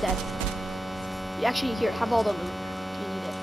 dead. You actually, here, have all the loot. You need it.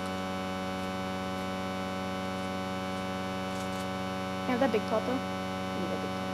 Can I have that big pot, though? I need that big pot.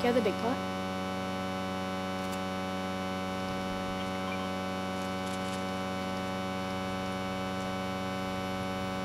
Can I have the big pot?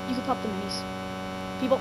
You can pop the minis. People.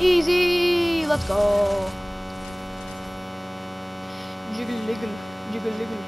Easy! Let's go! Jiggle liggle, jiggle liggle.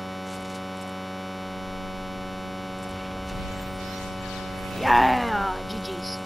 Yeah! GG's.